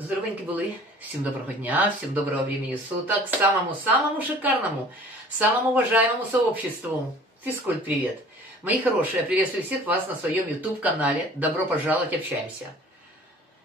Здоровенькі були. Всім доброго дня, всем доброго времени суток, самому-самому шикарному, самому уважаемому сообществу. Физкульт, привет. Мои хорошие, я приветствую всех вас на своем YouTube-канале. Добро пожаловать, общаемся.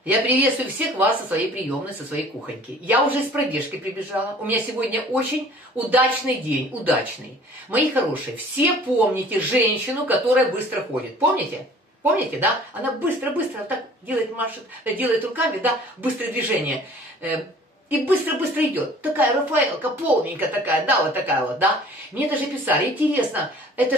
Я приветствую всех вас со своей приемной, со своей кухоньки. Я уже из пробежки прибежала. У меня сегодня очень удачный день, удачный. Мои хорошие, все помните женщину, которая быстро ходит. Помните? Помните, да? Она быстро-быстро так делает, машет, делает руками, да, быстрое движение. Э, и быстро-быстро идет. Такая Рафаэлка, полненькая такая, да, вот такая вот, да. Мне даже писали, интересно, эта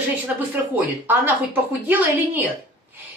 женщина быстро ходит, а она хоть похудела или нет?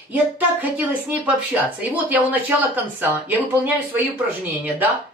Я так хотела с ней пообщаться. И вот я у начала конца, я выполняю свои упражнения, да.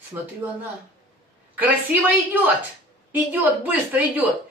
Смотрю, она красиво идет, идет, быстро идет.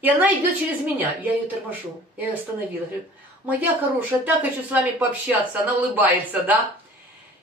И она идет через меня. Я ее торможу, я ее остановила. Говорю, моя хорошая, так хочу с вами пообщаться. Она улыбается, да?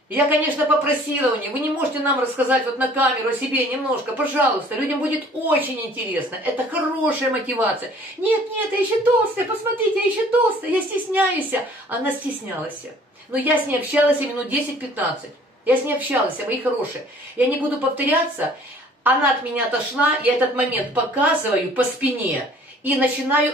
Я, конечно, попросила у нее, вы не можете нам рассказать вот на камеру о себе немножко, пожалуйста, людям будет очень интересно, это хорошая мотивация. Нет, нет, я еще толстая, посмотрите, я еще толстая, я стесняюсь. Она стеснялась. Но я с ней общалась минут 10-15. Я с ней общалась, мои хорошие. Я не буду повторяться. Она от меня отошла, я этот момент показываю по спине и начинаю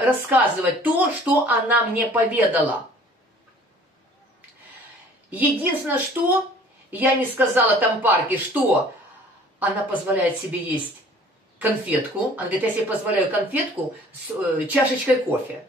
рассказывать то, что она мне поведала. Единственное, что я не сказала там парке, что она позволяет себе есть конфетку. Она говорит, я себе позволяю конфетку с э, чашечкой кофе.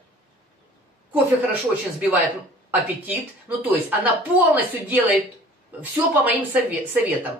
Кофе хорошо очень сбивает аппетит. Ну, то есть она полностью делает все по моим совет, советам.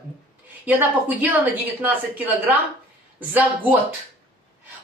И она похудела на 19 килограмм за год.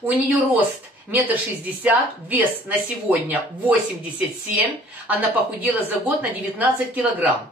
У нее рост метр шестьдесят, вес на сегодня 87, она похудела за год на 19 килограмм.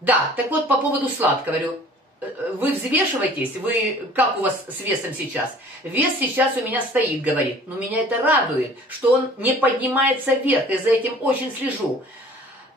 Да, так вот по поводу сладкого, говорю, э, вы взвешиваетесь, вы, как у вас с весом сейчас? Вес сейчас у меня стоит, говорит, но меня это радует, что он не поднимается вверх, я за этим очень слежу.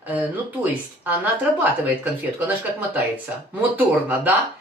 Э, ну, то есть, она отрабатывает конфетку, она же как мотается, моторно, да?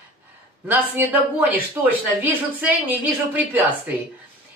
Нас не догонишь, точно. Вижу цель, не вижу препятствий.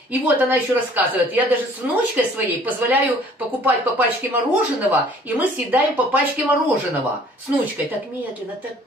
И вот она еще рассказывает, я даже с внучкой своей позволяю покупать по пачке мороженого, и мы съедаем по пачке мороженого. С внучкой так медленно, так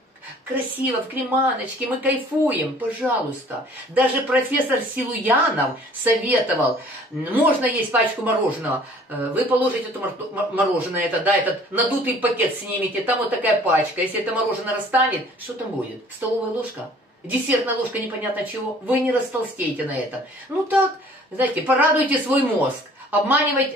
красиво, в креманочке, мы кайфуем, пожалуйста. Даже профессор Силуянов советовал, можно есть пачку мороженого, э, вы положите это мороженое, это, да, этот надутый пакет снимите, там вот такая пачка, если это мороженое расстанет, что там будет? Столовая ложка? Десертная ложка непонятно чего, вы не растолстеете на этом. Ну так, знаете, порадуйте свой мозг. Обманывайте,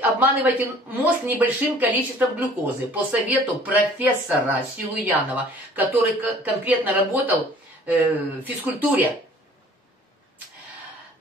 обманывайте мозг небольшим количеством глюкозы по совету профессора Силуянова, который конкретно работал э, в физкультуре.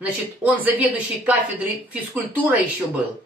Значит, он заведующий кафедрой физкультура еще был.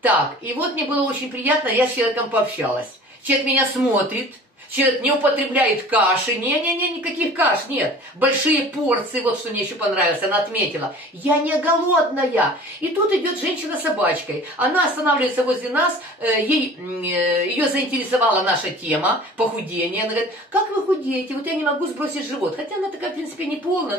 Так, и вот мне было очень приятно, я с человеком пообщалась. Человек меня смотрит, Человек не употребляет каши. Не-не-не, никаких каш нет. Большие порции, вот что мне еще понравилось, она отметила. Я не голодная. И тут идет женщина с собачкой. Она останавливается возле нас, э, ей, э, ее заинтересовала наша тема похудения. Она говорит, как вы худеете? Вот я не могу сбросить живот. Хотя она такая, в принципе, не полная,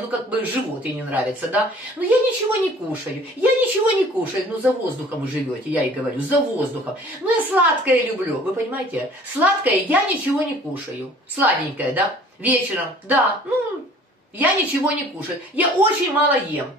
ну как бы живот ей не нравится, да. Но я ничего не кушаю. Я ничего не кушаю. Ну за воздухом вы живете, я ей говорю, за воздухом. Ну я сладкое люблю, вы понимаете? Сладкое я ничего не кушаю кушаю. Сладенькое, да? Вечером, да, ну, я ничего не кушаю. Я очень мало ем.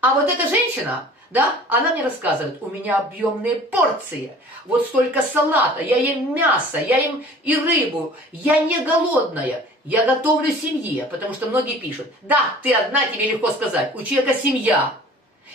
А вот эта женщина, да, она мне рассказывает, у меня объемные порции, вот столько салата, я ем мясо, я ем и рыбу, я не голодная, я готовлю семье, потому что многие пишут, да, ты одна, тебе легко сказать, у человека семья,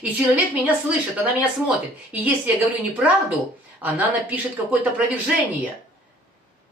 и человек меня слышит, она меня смотрит, и если я говорю неправду, она напишет какое-то опровержение –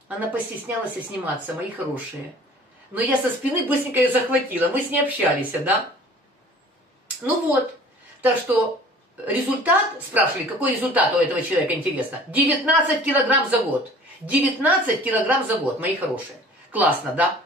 она постеснялась сниматься, мои хорошие. Но я со спины быстренько ее захватила. Мы с ней общались, да? Ну вот. Так что результат, спрашивали, какой результат у этого человека, интересно. 19 килограмм за год. 19 килограмм за год, мои хорошие. Классно, да?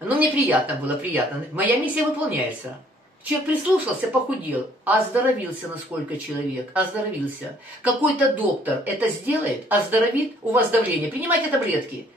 Ну, мне приятно было, приятно. Моя миссия выполняется. Человек прислушался, похудел, оздоровился на сколько человек, оздоровился. Какой-то доктор это сделает, оздоровит, у вас давление. Принимайте таблетки.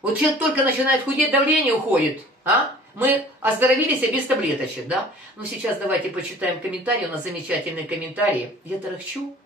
Вот человек только начинает худеть, давление уходит. А? Мы оздоровились а без таблеточек, да? Ну, сейчас давайте почитаем комментарии. У нас замечательные комментарии. Я тарахчу.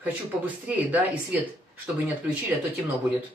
Хочу побыстрее, да, и свет, чтобы не отключили, а то темно будет.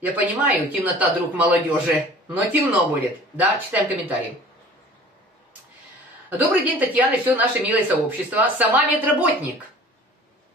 Я понимаю, темнота друг молодежи, но темно будет. Да, читаем комментарии. Добрый день, Татьяна, и все наше милое сообщество. Сама медработник.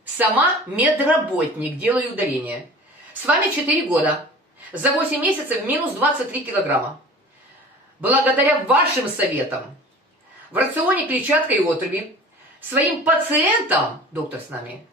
Сама медработник, делаю ударение. С вами 4 года. За 8 месяцев минус 23 килограмма. Благодаря вашим советам в рационе клетчатка и отруби своим пациентам, доктор с нами,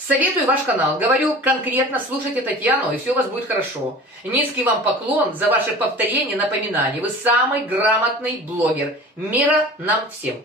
Советую ваш канал. Говорю конкретно, слушайте Татьяну, и все у вас будет хорошо. Низкий вам поклон за ваше повторение, напоминание. Вы самый грамотный блогер. Мира нам всем.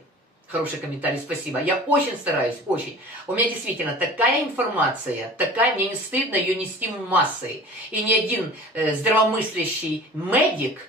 Хороший комментарий, спасибо. Я очень стараюсь, очень. У меня действительно такая информация, такая, мне не стыдно ее нести в массы. И ни один э, здравомыслящий медик,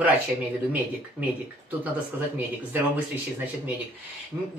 врач, я имею в виду, медик, медик, тут надо сказать медик, здравомыслящий, значит медик,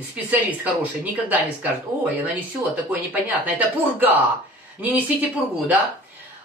специалист хороший, никогда не скажет, ой, она несет такое непонятное, это пурга, не несите пургу, да?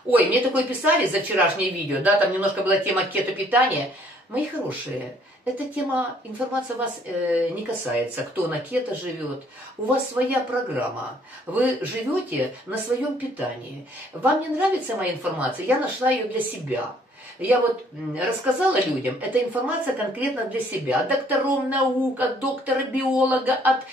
Ой, мне такое писали за вчерашнее видео, да, там немножко была тема кето-питания. Мои хорошие, эта тема, информация вас э, не касается, кто на кето живет. У вас своя программа. Вы живете на своем питании. Вам не нравится моя информация? Я нашла ее для себя. Я вот рассказала людям, эта информация конкретно для себя. От докторов наук, от доктора-биолога, от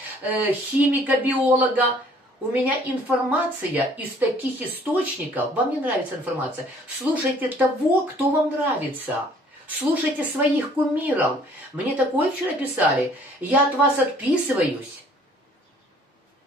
э, химика-биолога. У меня информация из таких источников. Вам не нравится информация? Слушайте того, кто вам нравится. Слушайте своих кумиров. Мне такое вчера писали. Я от вас отписываюсь.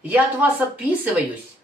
Я от вас отписываюсь.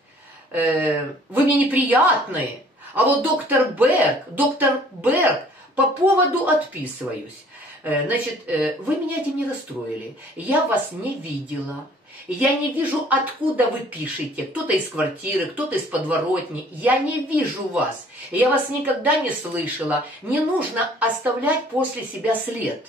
Э, вы мне неприятные. А вот доктор Берг, доктор Берг, по поводу отписываюсь. Э, значит, э, вы меня этим не расстроили. Я вас не видела. Я не вижу, откуда вы пишете. Кто-то из квартиры, кто-то из подворотни. Я не вижу вас. Я вас никогда не слышала. Не нужно оставлять после себя след.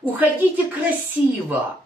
Уходите красиво.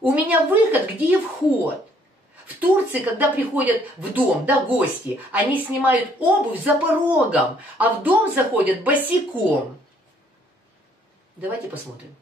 У меня выход, где вход. В Турции, когда приходят в дом, да, гости, они снимают обувь за порогом, а в дом заходят босиком. Давайте посмотрим.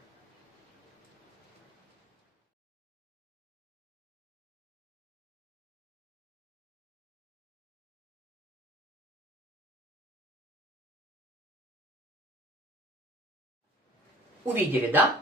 Увидели, да?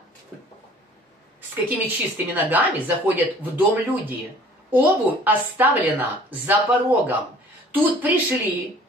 С какими чистыми ногами заходят в дом люди. Обувь оставлена за порогом. Тут пришли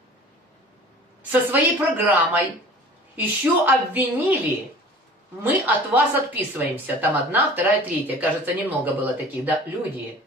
со своей программой, еще обвинили, мы от вас отписываемся. Там одна, вторая, третья. Кажется, немного было таких, да, люди.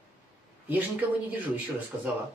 Я же никого не держу, еще раз сказала.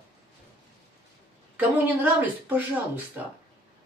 Кому не нравлюсь, пожалуйста,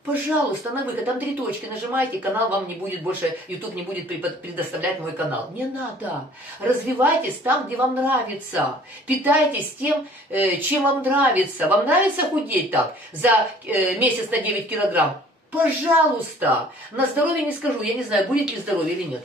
Пожалуйста, на выход, там три точки, нажимайте, канал вам не будет больше, YouTube не будет предоставлять мой канал. Не надо. Развивайтесь там, где вам нравится. Питайтесь тем, э, чем вам нравится. Вам нравится худеть так за э, месяц на 9 килограмм? Пожалуйста. На здоровье не скажу, я не знаю, будет ли здоровье или нет.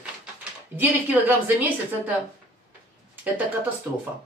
9 килограмм за месяц это, это катастрофа.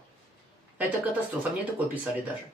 Это катастрофа. Мне такое писали даже.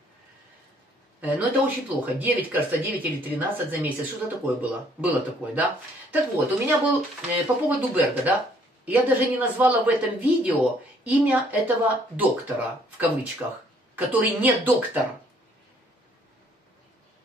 Э, но это очень плохо. 9, кажется, 9 или 13 за месяц. Что-то такое было. Было такое, да? Так вот, у меня был э, по поводу Берга, да? Я даже не назвала в этом видео имя этого доктора, в кавычках, который не доктор.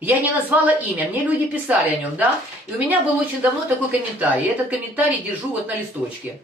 Я не назвала имя, мне люди писали о нем, да? И у меня был очень давно такой комментарий. Этот комментарий держу вот на листочке.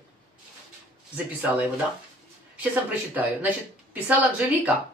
Записала его, да? Сейчас вам прочитаю. Значит, писала Анжелика,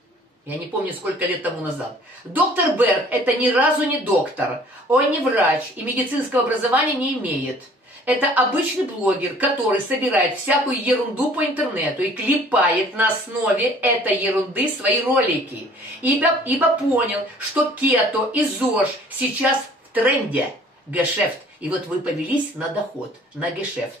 я не помню, сколько лет тому назад. Доктор Берг – это ни разу не доктор. Он не врач и медицинского образования не имеет. Это обычный блогер, который собирает всякую ерунду по интернету и клепает на основе этой ерунды свои ролики. Ибо, ибо понял, что кето и ЗОЖ сейчас в тренде. Гешефт. И вот вы повелись на доход, на гешефт.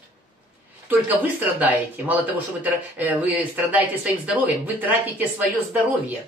Только вы страдаете. Мало того, что вы, э, вы страдаете своим здоровьем, вы тратите свое здоровье.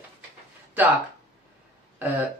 Так. Э,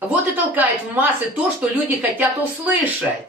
вот и толкает в массы то, что люди хотят услышать.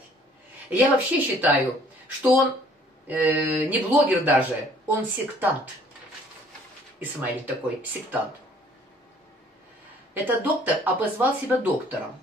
Я вообще считаю, что он э, не блогер даже, он сектант. Исмаиль такой, сектант. Этот доктор обозвал себя доктором.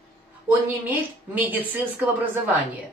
Он не имеет медицинского образования.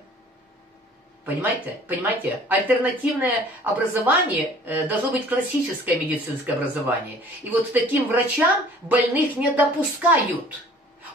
Понимаете? Понимаете? Альтернативное образование э, должно быть классическое медицинское образование. И вот таким врачам больных не допускают.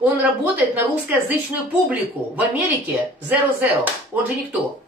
Он работает на русскоязычную публику. В Америке Zero Zero. Он же никто.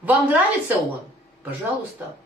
Вам нравится он? Пожалуйста.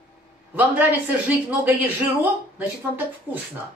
Вам нравится жить много есть жиров? Значит, вам так вкусно.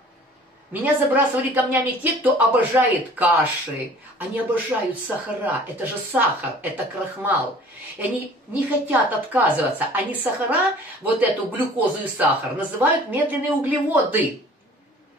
Меня забрасывали камнями те, кто обожает каши. Они обожают сахара. Это же сахар, это крахмал. И они не хотят отказываться. Они сахара, вот эту глюкозу и сахар, называют медленные углеводы.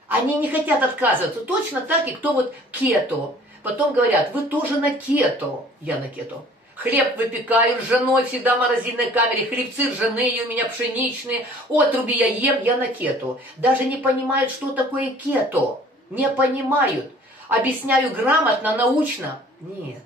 Они не хотят отказываться. Точно так и кто вот кето. Потом говорят, вы тоже на кето. Я на кето. Хлеб выпекаю ржаной, всегда в морозильной камере. Хлебцы ржаные у меня пшеничные. Отруби я ем, я на кету. Даже не понимают, что такое кето. Не понимают. Объясняю грамотно, научно. Нет.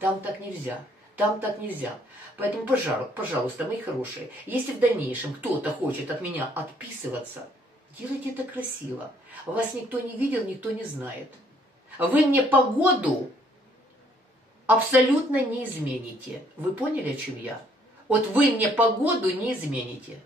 Там так нельзя. Там так нельзя. Поэтому, пожалуйста, мои хорошие, если в дальнейшем кто-то хочет от меня отписываться, делайте это красиво. Вас никто не видел, никто не знает. Вы мне погоду абсолютно не измените. Вы поняли, о чем я? Вот вы мне погоду не измените.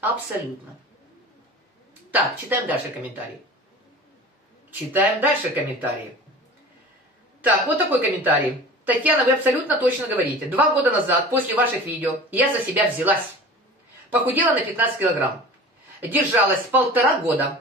Абсолютно. Так, читаем дальше комментарий. Читаем дальше комментарии. Так, вот такой комментарий. Татьяна, вы абсолютно точно говорите. Два года назад, после ваших видео, я за себя взялась. Похудела на 15 килограмм. Держалась полтора года.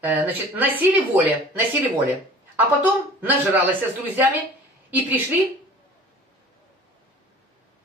Э, значит, на силе воли, на силе воли. А потом нажралась с друзьями и пришли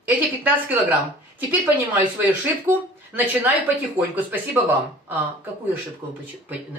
эти 15 килограмм. Теперь понимаю свою ошибку, начинаю потихоньку. Спасибо вам. А какую ошибку вы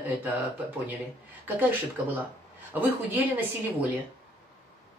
это поняли? Какая ошибка была? Вы худели на силе воли.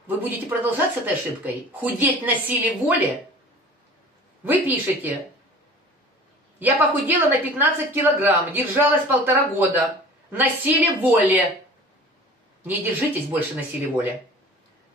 Вы будете продолжать с этой ошибкой? Худеть на силе воли? Вы пишете, я похудела на 15 килограмм, держалась полтора года на силе воли. Не держитесь больше на силе воли.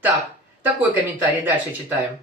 Так, такой комментарий дальше читаем.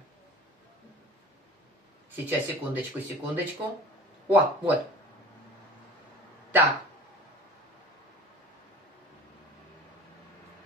Сейчас, секундочку, секундочку. О, вот. Так.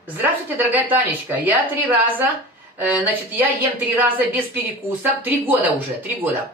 Здравствуйте, дорогая Танечка. Я три раза, э, значит, я ем три раза без перекуса. Три года уже, три года.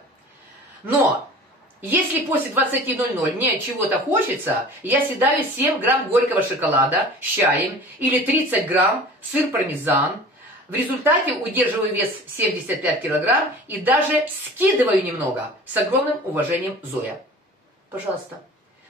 Но если после 20.00 мне чего-то хочется, я съедаю 7 грамм горького шоколада с чаем или 30 грамм сыр пармезан. В результате удерживаю вес 75 килограмм и даже скидываю немного. С огромным уважением Зоя. Пожалуйста.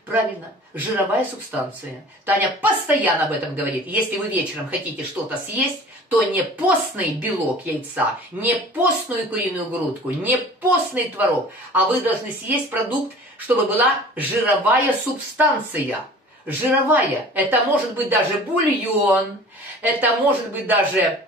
Правильно, жировая субстанция. Таня постоянно об этом говорит. Если вы вечером хотите что-то съесть, то не постный белок яйца, не постную куриную грудку, не постный творог, а вы должны съесть продукт, чтобы была жировая субстанция. Жировая. Это может быть даже бульон, это может быть даже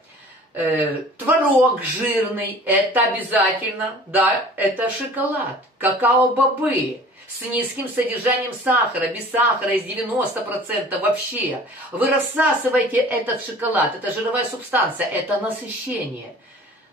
э, творог жирный, это обязательно, да, это шоколад, какао-бобы, с низким содержанием сахара, без сахара, из 90% вообще. Вы рассасываете этот шоколад, это жировая субстанция, это насыщение.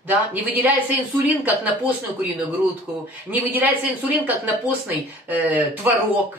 Да? Не выделяется инсулин, как на постную куриную грудку, не выделяется инсулин, как на постный э, творог.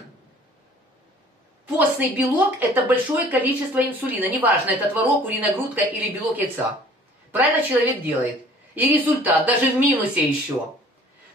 Постный белок – это большое количество инсулина, неважно, это творог, куриная грудка или белок яйца. Правильно человек делает. И результат, даже в минусе еще.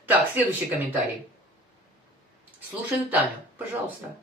Так, следующий комментарий. Слушаю Таню, пожалуйста.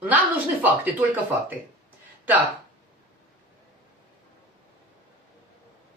Нам нужны факты, только факты. Так.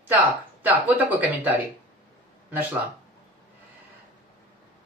Так, так, вот такой комментарий нашла.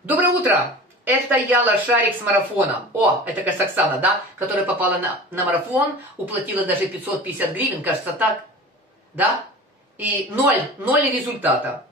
Доброе утро! Это я лошарик с марафона. О, это Казахстана, да? Которая попала на, на марафон, уплатила даже 550 гривен, кажется так. Да? И ноль, ноль результата.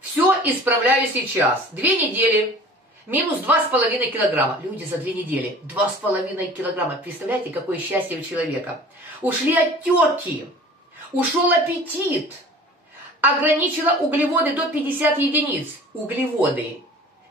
Все исправляю сейчас. Две недели Минус 2,5 килограмма. Люди за две недели. 2,5 килограмма. Представляете, какое счастье у человека. Ушли отеки. Ушел аппетит. Ограничила углеводы до 50 единиц. Углеводы.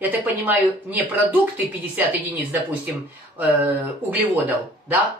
Я так понимаю, не продукты 50 единиц, допустим, э, углеводов, да?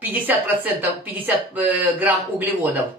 50%, 50 э, грамм углеводов.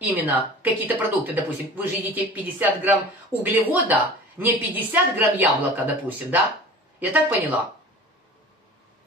Именно какие-то продукты, допустим. Вы же едите 50 грамм углевода, не 50 грамм яблока, допустим, да? Я так поняла?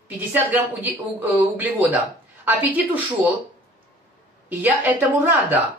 50 грамм э, углевода. Аппетит ушел, и я этому рада.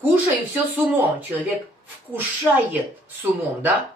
Кушаю все с умом. Человек вкушает с умом, да?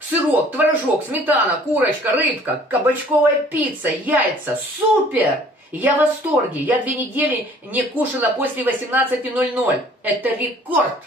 Сырок, творожок, сметана, курочка, рыбка, кабачковая пицца, яйца. Супер! Я в восторге. Я две недели не кушала после 18.00. Это рекорд.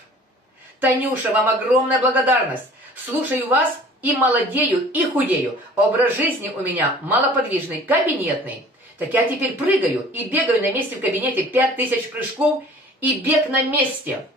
Танюша, вам огромная благодарность. Слушаю вас и молодею, и худею. Образ жизни у меня малоподвижный, кабинетный. Так я теперь прыгаю и бегаю на месте в кабинете 5000 прыжков и бег на месте.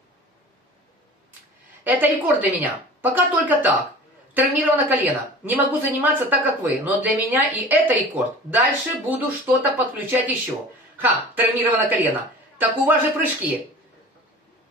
Это рекорд для меня. Пока только так. Травмировано колено. Не могу заниматься так, как вы, но для меня и это рекорд. Дальше буду что-то подключать еще. Ха, травмировано колено. Так у вас же прыжки.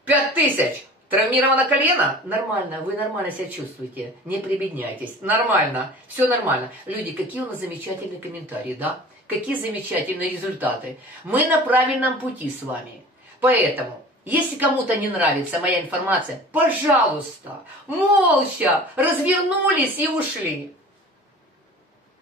Пять тысяч. Травмировано колено? Нормально, вы нормально себя чувствуете. Не прибедняйтесь. Нормально. Все нормально. Люди, какие у нас замечательные комментарии, да? Какие замечательные результаты. Мы на правильном пути с вами. Поэтому если кому-то не нравится моя информация, пожалуйста, молча развернулись и ушли.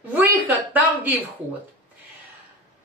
Выход там, где и вход.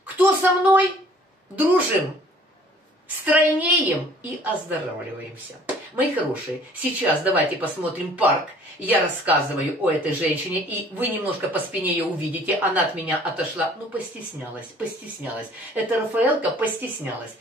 Кто со мной? Дружим, стройнеем и оздоравливаемся. Мои хорошие, сейчас давайте посмотрим парк. Я рассказываю о этой женщине, и вы немножко по спине ее увидите. Она от меня отошла. Ну, постеснялась, постеснялась. Это Рафаэлка постеснялась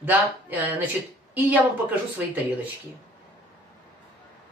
да, э, значит, и я вам покажу свои тарелочки.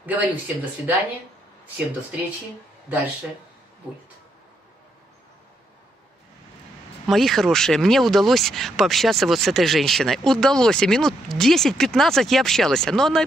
Говорю всем до свидания, всем до встречи, дальше будет. Мои хорошие, мне удалось пообщаться вот с этой женщиной. Удалось. И минут 10-15 я общалась. Но она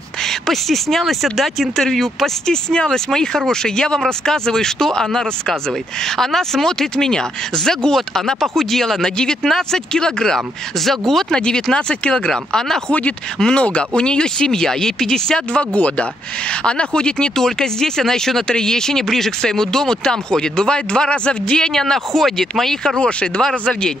постеснялась дать интервью. Постеснялась, мои хорошие. Я вам рассказываю, что она рассказывает. Она смотрит меня. За год она похудела на 19 килограмм. За год на 19 килограмм. Она ходит много. У нее семья. Ей 52 года. Она ходит не только здесь, она еще на Троещине, ближе к своему дому, там ходит. Бывает два раза в день она ходит, мои хорошие, два раза в день.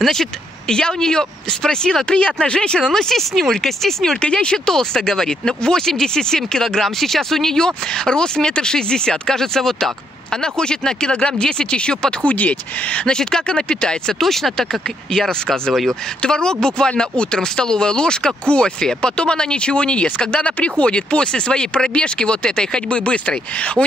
Значит, я у нее спросила, приятная женщина, но стеснюлька, стеснюлька, я еще толсто, говорит. 87 килограмм сейчас у нее, рост метр шестьдесят, кажется, вот так. Она хочет на килограмм 10 еще подхудеть. Значит, как она питается? Точно так, как я рассказываю. Творог буквально утром, столовая ложка, кофе. Потом она ничего не ест. Когда она приходит после своей пробежки вот этой ходьбы быстрой, у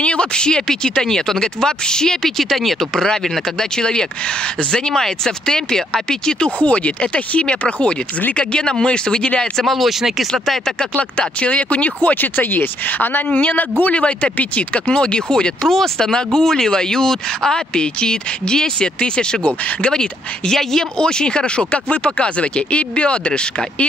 нее вообще аппетита нет. Он говорит, вообще аппетита нету. Правильно, когда человек занимается в темпе, аппетит уходит. Это химия проходит. С гликогеном мышц выделяется молочная кислота, это как лактат. Человеку не хочется есть. Она не нагуливает аппетит, как многие ходят. Просто на прогуливают аппетит 10 тысяч шагов. Говорит, я ем очень хорошо, как вы показываете, и бедрышко, и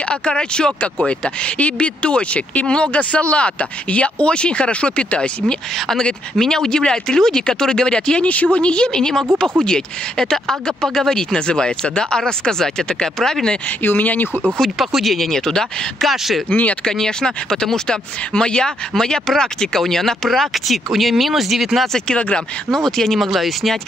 окорочок какой-то, и биточек, и много салата. Я очень хорошо питаюсь. Мне, она говорит, меня удивляют люди, которые говорят, я ничего не ем и не могу похудеть. Это ага поговорить называется, да, а рассказать. Это такая правильная, и у меня не худ, похудения нету, да. Каши нет, конечно, потому что моя, моя практика у нее, она практик, у нее минус 19 килограмм килограмм. Ну вот я не могла ее снять,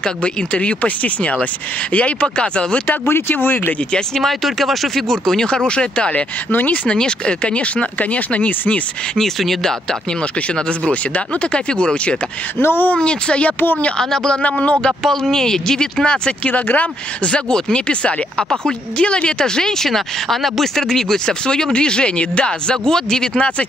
как бы интервью постеснялась. Я ей показывала, вы так будете выглядеть. Я снимаю только вашу фигурку, у нее хорошая талия. Но низ, э, конечно, конечно, низ, низ, низ у нее, да, так, немножко еще надо сбросить, да. Ну такая фигура у человека. Но умница, я помню, она была намного полнее, 19 килограмм за год. Мне писали, а похудела ли эта женщина, она быстро двигается в своем движении. Да, за год 19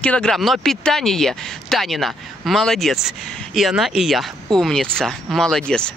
килограмм, но питание Танина, молодец. И она, и я Умница, молодец.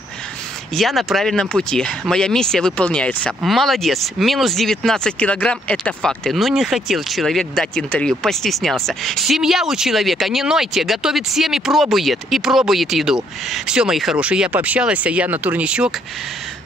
Я на правильном пути. Моя миссия выполняется. Молодец. Минус 19 килограмм – это факты. Но не хотел человек дать интервью, постеснялся. Семья у человека, не нойте, готовит семьи, пробует. И пробует еду. Все, мои хорошие, я пообщалась, я на турничок.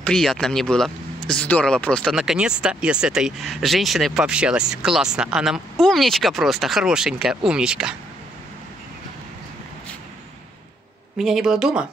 Приятно мне было. Здорово просто. Наконец-то я с этой женщиной пообщалась. Классно. Она умничка просто, хорошенькая, умничка. Меня не было дома.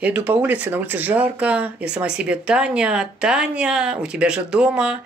Я иду по улице, на улице жарко. Я сама себе, Таня, Таня, у тебя же дома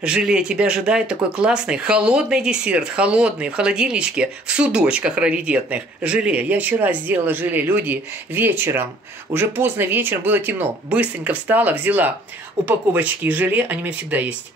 желе, тебя ожидает такой классный холодный десерт, холодный, в холодильничке, в судочках раритетных. Желе. Я вчера сделала желе, люди, вечером, уже поздно вечером, было темно. Быстренько встала, взяла упаковочки желе, они у меня всегда есть.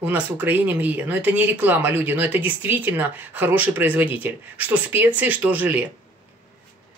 У нас в Украине Мрия. Но это не реклама, люди, но это действительно хороший производитель. Что специи, что желе.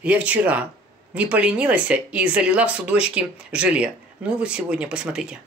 Я вчера не поленилась и залила в судочки желе. Ну и вот сегодня, посмотрите.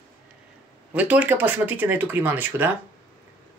Вы только посмотрите на эту креманочку, да?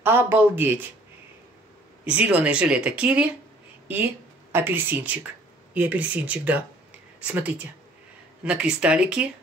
Обалдеть! Зеленое желе это киви и апельсинчик. И апельсинчик, да. Смотрите. На кристаллики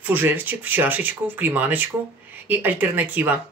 фужерчик, в чашечку, в креманочку. И альтернатива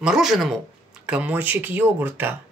мороженому – комочек йогурта.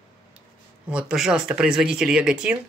Вот, пожалуйста, производитель Яготин.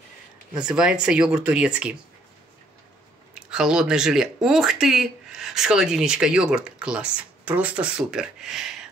Называется йогурт турецкий. Холодное желе. Ух ты! С холодильничка йогурт. Класс. Просто супер.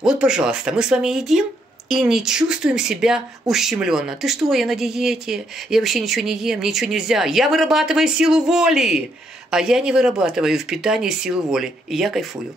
Вот, пожалуйста, мы с вами едим и не чувствуем себя ущемленно. Ты что, я на диете, я вообще ничего не ем, ничего нельзя. Я вырабатываю силу воли, а я не вырабатываю в питании силу воли, и я кайфую.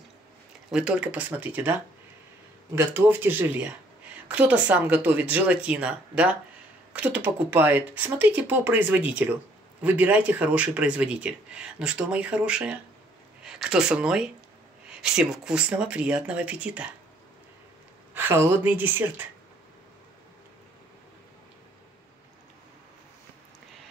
Вы только посмотрите, да? Готовьте желе. Кто-то сам готовит желатина, да? Кто-то покупает. Смотрите по производителю. Выбирайте хороший производитель. Ну что, мои хорошие? Кто со мной? Всем вкусного, приятного аппетита. Холодный десерт.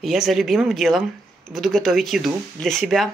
Я за любимым делом буду готовить еду для себя.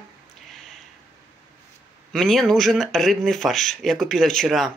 Мне нужен рыбный фарш. Я купила вчера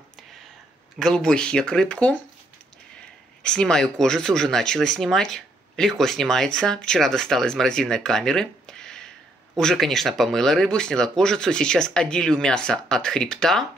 голубой хек рыбку. Снимаю кожицу, уже начала снимать. Легко снимается. Вчера достала из морозильной камеры. Уже, конечно, помыла рыбу, сняла кожицу. Сейчас отделю мясо от хребта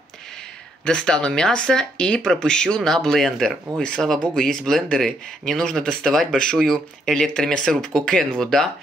достану мясо и пропущу на блендер. Ой, слава богу, есть блендеры. Не нужно доставать большую электромясорубку Кенву, да?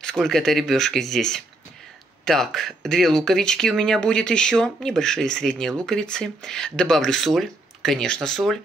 Сколько это ребешки здесь? Так, две луковички у меня будет еще, небольшие средние луковицы. Добавлю соль, конечно, соль.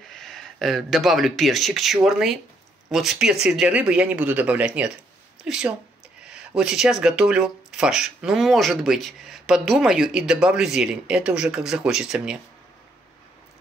Э, добавлю перчик черный. Вот специи для рыбы я не буду добавлять, нет. И все. Вот сейчас готовлю фарш. Ну, может быть, подумаю и добавлю зелень. Это уже как захочется мне.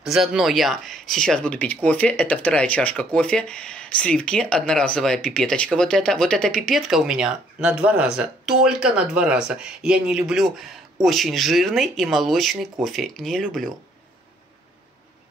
Заодно я сейчас буду пить кофе. Это вторая чашка кофе. Сливки, одноразовая пипеточка вот эта. Вот эта пипетка у меня на два раза. Только на два раза. Я не люблю очень жирный и молочный кофе. Не люблю.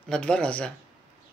На два раза.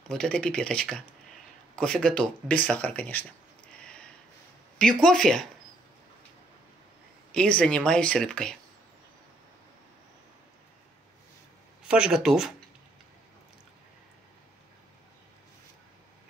Вот эта пипеточка. Кофе готов. Без сахара, конечно. Пью кофе и занимаюсь рыбкой. Фарш готов.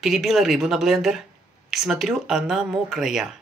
Перебила рыбу на блендер. Смотрю, она мокрая.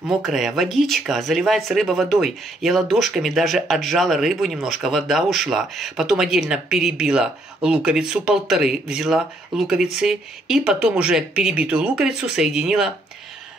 Мокрая. Водичка. Заливается рыба водой. Я ладошками даже отжала рыбу немножко. Вода ушла. Потом отдельно перебила луковицу. Полторы взяла луковицы. И потом уже перебитую луковицу соединила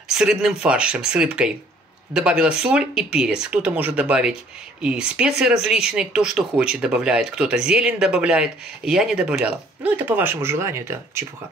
с рыбным фаршем, с рыбкой. Добавила соль и перец. Кто-то может добавить и специи различные, кто что хочет добавляет. Кто-то зелень добавляет. Я не добавляла. Ну, это по вашему желанию, это чепуха.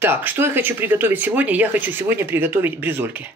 Так, что я хочу приготовить сегодня? Я хочу сегодня приготовить бризольки.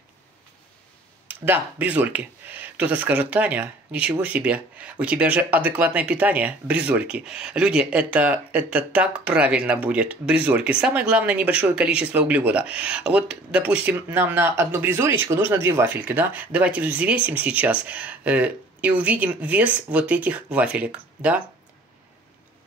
Да, бризольки. Кто-то скажет, Таня, ничего себе, у тебя же адекватное питание, бризольки. Люди, это, это так правильно будет, бризольки. Самое главное, небольшое количество углевода. Вот, допустим, нам на одну бризолечку нужно две вафельки, да? Давайте взвесим сейчас э, и увидим вес вот этих вафелек, да?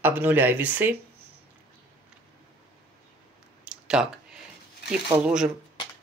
Обнуляю весы. Так, и положим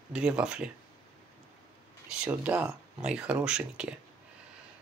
две вафли. Сюда, мои хорошенькие.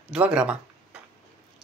Два грамма.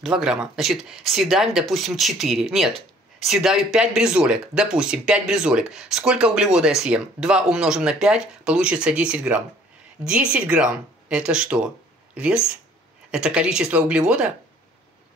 Два грамма. Значит, съедаем, допустим, 4. Нет, съедаю 5 бризолек. Допустим, 5 бризолек. Сколько углевода я съем? 2 умножим на 5, получится 10 грамм. 10 грамм – это что? Вес? Это количество углевода?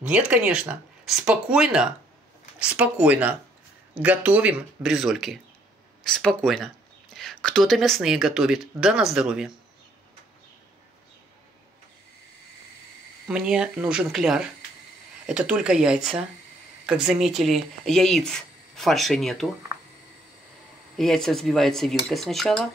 Нет, конечно. Спокойно, спокойно готовим бризольки спокойно. Кто-то мясные готовит, да на здоровье. Мне нужен кляр. Это только яйца. Как заметили, яиц фарша нету. Яйца взбиваются вилкой сначала.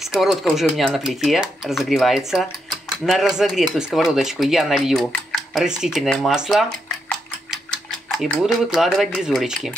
Сковородка уже у меня на плите, разогревается. На разогретую сковородочку я налью растительное масло и буду выкладывать бризолечки.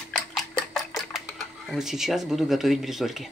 Вот сейчас буду готовить бризольки.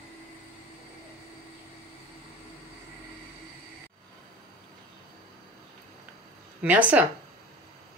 Мясо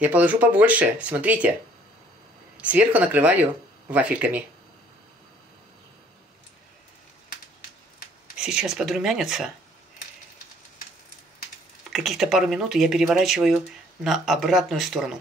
я положу побольше, смотрите. Сверху накрываю вафельками. Сейчас подрумянится. Каких-то пару минут я переворачиваю на обратную сторону.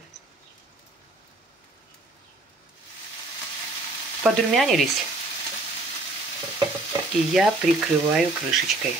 подрумянились. И я прикрываю крышечкой.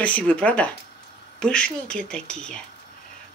Красивые, правда? Пышненькие такие.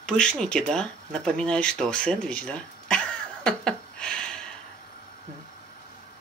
Пышненькие, да? Напоминает что? Сэндвич, да?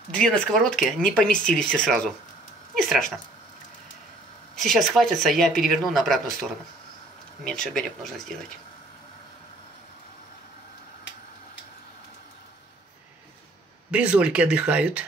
Две на сковородке не поместились все сразу. Не страшно. Сейчас хватится, я переверну на обратную сторону. Меньше огонек нужно сделать. Бризольки отдыхают.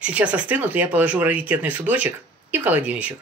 Сейчас остынут, и я положу в раритетный судочек и в холодильничек.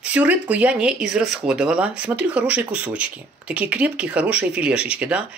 Всю рыбку я не израсходовала. Смотрю, хорошие кусочки. Такие крепкие, хорошие филешечки, да.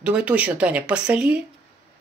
Думаю, точно, Таня, посоли,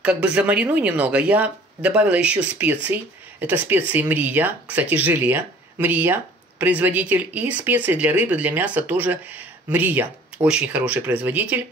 как бы замаринуй немного. Я добавила еще специй. Это специи мрия, кстати, желе мрия, производитель. И специи для рыбы, для мяса тоже мрия. Очень хороший производитель.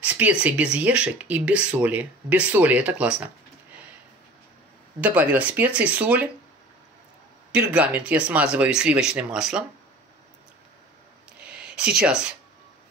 Специи без ешек и без соли. Без соли, это классно. Добавила специи, соль. Пергамент я смазываю сливочным маслом. Сейчас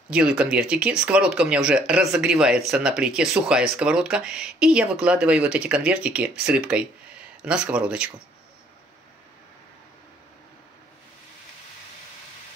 делаю конвертики. Сковородка у меня уже разогревается на плите, сухая сковородка. И я выкладываю вот эти конвертики с рыбкой на сковородочку.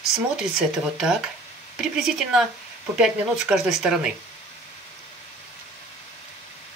Смотрится это вот так. Приблизительно по 5 минут с каждой стороны.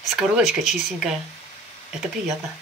Сковородочка чистенькая. Это приятно.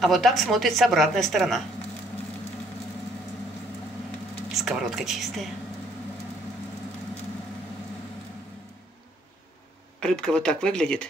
А вот так смотрится обратная сторона. Сковородка чистая. Рыбка вот так выглядит.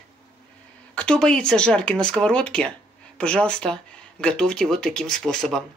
Кто боится жарки на сковородке, пожалуйста, готовьте вот таким способом.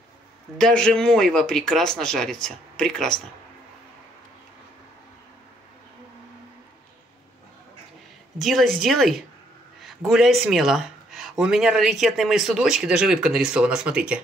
Даже мойва прекрасно жарится. Прекрасно. Дело сделай, гуляй смело. У меня раритетные мои судочки, даже рыбка нарисована, смотрите.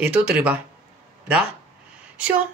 И тут рыба. Да? Все.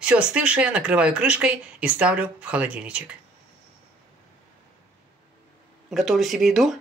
Все остывшее накрываю крышкой и ставлю в холодильничек. Готовлю себе еду,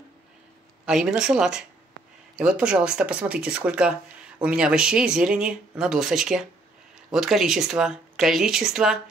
а именно салат. И вот, пожалуйста, посмотрите, сколько у меня овощей, зелени на досочке. Вот количество, количество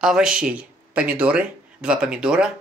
овощей. Помидоры, два помидора,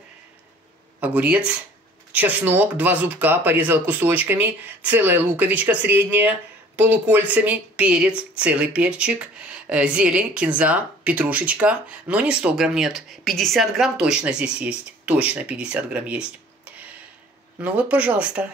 огурец, чеснок, два зубка, порезал кусочками, целая луковичка средняя, полукольцами, перец, целый перчик, э, зелень, кинза, петрушечка, но не 100 грамм нет, 50 грамм точно здесь есть, точно 50 грамм есть. Ну вот, пожалуйста,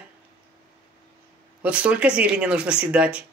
вот столько зелени нужно съедать.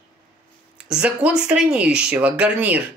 Закон странеющего, гарнир –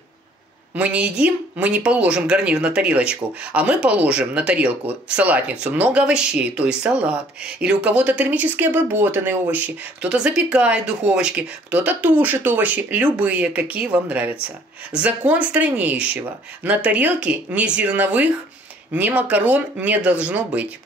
мы не едим, мы не положим гарнир на тарелочку, а мы положим на тарелку в салатницу много овощей, то есть салат. Или у кого-то термически обработанные овощи, кто-то запекает духовочки, кто-то тушит овощи, любые, какие вам нравятся. Закон странеющего. На тарелке ни зерновых, ни макарон не должно быть.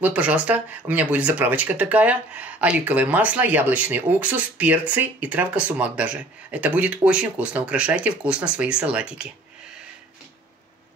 Вот, пожалуйста, у меня будет заправочка такая. Оливковое масло, яблочный уксус, перцы и травка сумак даже. Это будет очень вкусно. Украшайте вкусно свои салатики.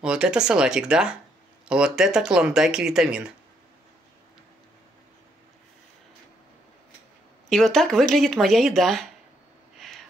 Вот это салатик, да? Вот это клондайк витамин. И вот так выглядит моя еда.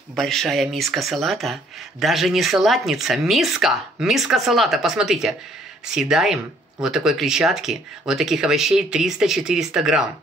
Большая миска салата. Даже не салатница, миска. Миска салата, посмотрите. Съедаем вот такой клетчатки, вот таких овощей 300-400 грамм.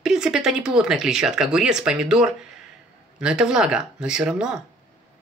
В принципе, это не плотная клетчатка, огурец, помидор. Но это влага, но все равно.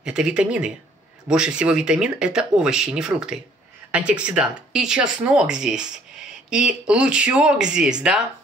Это витамины. Больше всего витамин – это овощи, не фрукты. Антиоксидант. И чеснок здесь, и лучок здесь, да?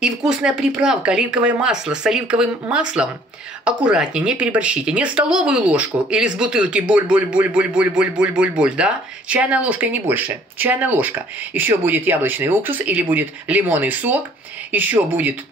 И вкусная приправка, оливковое масло с оливковым маслом. Аккуратнее, не переборщите. Не столовую ложку или с бутылки боль-боль-боль-боль-боль-боль-боль-боль, да? Чайная ложка не больше. Чайная ложка. Еще будет яблочный уксус или будет лимонный сок. Еще будет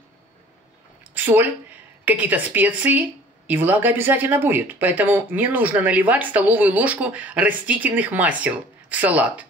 соль, какие-то специи, и влага обязательно будет. Поэтому не нужно наливать столовую ложку растительных масел в салат.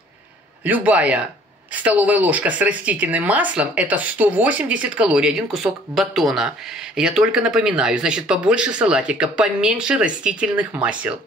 Любая столовая ложка с растительным маслом – это 180 калорий, один кусок батона. Я только напоминаю, значит, побольше салатика, поменьше растительных масел.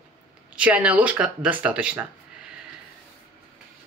Чайная ложка достаточно.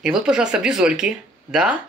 И вот, пожалуйста, бризольки, да?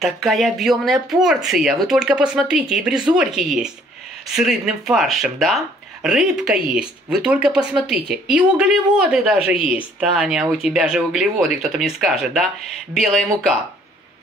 Такая объемная порция, вы только посмотрите, и бризольки есть с рыбным фаршем, да? Рыбка есть, вы только посмотрите. И углеводы даже есть. Таня, у тебя же углеводы, кто-то мне скажет, да? Белая мука.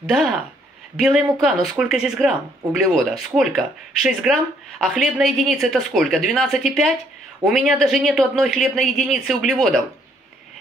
Да, Белая мука, но сколько здесь грамм углевода? Сколько? 6 грамм? А хлебная единица это сколько? 12,5? У меня даже нету одной хлебной единицы углеводов.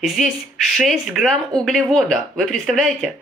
Здесь 6 грамм углевода. Вы представляете?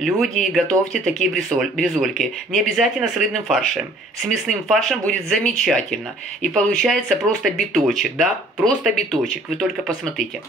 Люди, готовьте такие бризоль, бризольки. Не обязательно с рыбным фаршем. С мясным фаршем будет замечательно. И получается просто биточек, да? Просто биточек. Вы только посмотрите.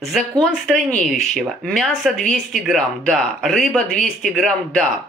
Закон странеющего. Мясо 200 грамм, да. Рыба 200 грамм, да.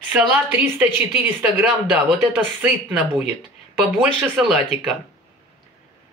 Салат 300-400 грамм, да. Вот это сытно будет. Побольше салатика.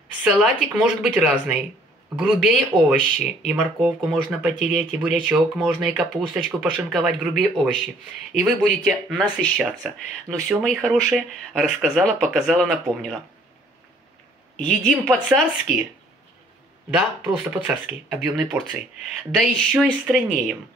Салатик может быть разный. Грубее овощи. И морковку можно потереть, и бурячок можно, и капусточку пошинковать, грубее овощи. И вы будете насыщаться. Ну все, мои хорошие, рассказала, показала, напомнила. Едим по-царски, да, просто по-царски, объемной порции. Да еще и странеем.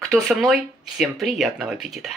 Кто со мной, всем приятного аппетита.